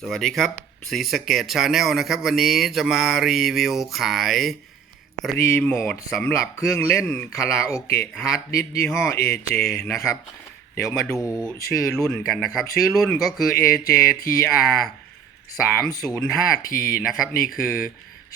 สวัสดีครับสีสเกตชาแนลนะครับ วันนี้จะมารีวิวขายรีโมทสำหรับเครื่องเล่นคาราโอเกะฮาร์ดดิสยี่ห้อ AJ นะครับ เดี๋ยวมาดูชื่อรุ่นกันนะครับ ชื่อรุ่นก็คือ AJ TR 305T นะครับ นี่คือ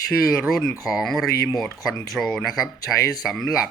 ชื่อรุ่นของรีโมทคอนโทรลนะครับ ใช้สำหรับ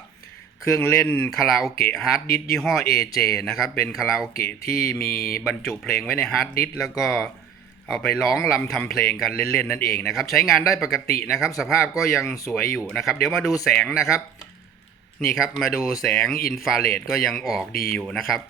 เครื่องเล่นคาราโอเกะฮาร์ดดิสยี่ห้อ AJ นะครับ เป็นคาราโอเกะที่มีบรรจุเพลงไว้ในฮาร์ดดิสแล้วก็ เอาไปร้องลำทำเพลงกันเล่นๆนั่นเองนะครับ ใช้งานได้ปกตินะครับ สภาพก็ยังสวยอยู่นะครับ เดี๋ยวมาดูแสงนะครับ นี่ครับมาดูแสงอินฟราเรดก็ยังออกดีอยู่นะครับ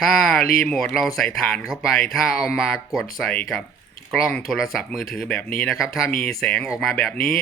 ถ้ารีโมทเราใส่ฐานเข้าไป ถ้าเอามากดใส่กับกล้องโทรศัพท์มือถือแบบนี้นะครับ ถ้ามีแสงออกมาแบบนี้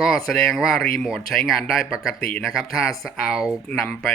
ก็แสดงว่ารีโมทใช้งานได้ปกตินะครับ ถ้าเอานำไป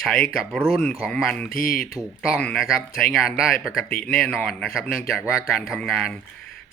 ใช้กับรุ่นของมันที่ถูกต้องนะครับ ใช้งานได้ปกติแน่นอนนะครับ เนื่องจากว่าการทำงาน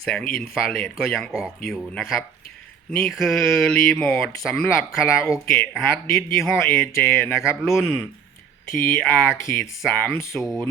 แสงอินฟราเรดก็ยังออกอยู่นะครับ นี่คือรีโมทสำหรับคาราโอเกะฮาร์ดดิสยี่ห้อ AJ นะครับ รุ่น TR ขีด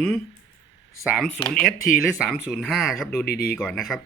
30 30 ST หรือ 305 ครับ ดูดีๆ ก่อนนะครับ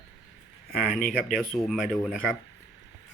อ่า นี่ครับ เดี๋ยวซูมมาดูนะครับ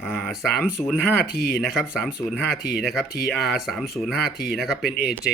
อ่า 305T นะครับ 305T นะครับ TR 305T นะครับ เป็น AJ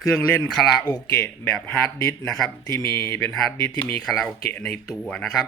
เครื่องเล่นคาราโอเกะแบบฮาร์ดดิสนะครับที่มีเป็นฮาร์ดดิสที่มีคาราโอเกะในตัวนะครับ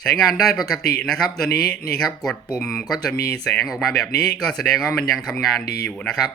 ใช้งานได้ปกตินะครับ ตัวนี้นี่ครับกดปุ่มก็จะมีแสงออกมาแบบนี้ ก็แสดงว่ามันยังทำงานดีอยู่นะครับ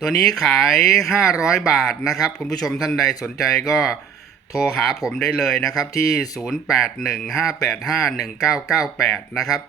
ตัวนี้ขาย 500 บาทนะครับ คุณผู้ชมท่านใดสนใจก็โทรหาผมได้เลยนะครับที่ 0815851998 นะครับ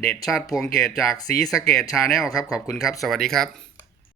เด็ดชาติพวงเกตจากสีสะเกตชาแนลครับ ขอบคุณครับ สวัสดีครับ